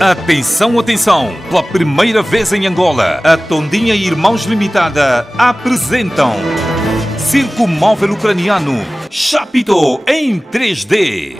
Atenção, atenção! Pela primeira vez em Angola, a Tondinha Irmãos Limitada apresentam Circo Móvel Ucraniano Chapito em 3D.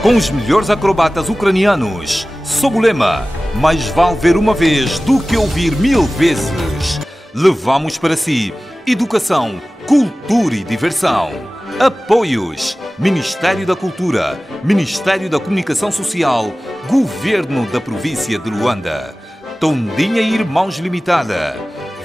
Com os melhores acrobatas ucranianos, sob o lema Mais vale ver uma vez do que ouvir mil vezes. Levamos para si educação, cultura e diversão. Apoios Ministério da Cultura, Ministério da Comunicação Social, Governo da Província de Luanda. Tondinha Irmãos Limitada.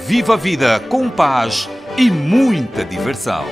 Viva a vida com paz e muita diversão.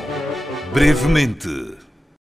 Brevemente.